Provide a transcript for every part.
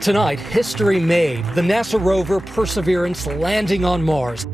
Tonight, history made. The NASA rover Perseverance landing on Mars.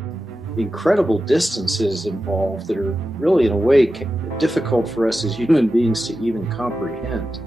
Incredible distances involved that are really, in a way, difficult for us as human beings to even comprehend.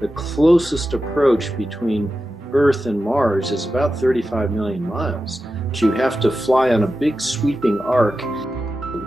The closest approach between Earth and Mars is about 35 million miles. You have to fly on a big sweeping arc.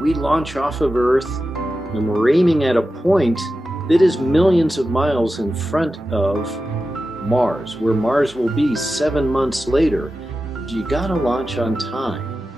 We launch off of Earth and we're aiming at a point that is millions of miles in front of Mars, where Mars will be seven months later. You gotta launch on time.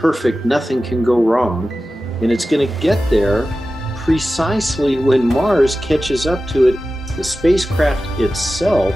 Perfect, nothing can go wrong. And it's gonna get there precisely when Mars catches up to it. The spacecraft itself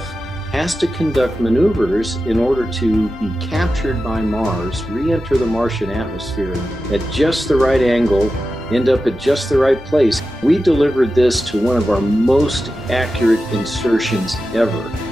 has to conduct maneuvers in order to be captured by Mars, re enter the Martian atmosphere at just the right angle end up at just the right place. We delivered this to one of our most accurate insertions ever.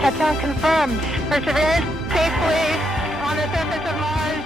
Touchdown confirmed. Perseverance safely on the surface of Mars,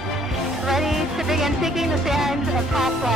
ready to begin seeking the sands of past life.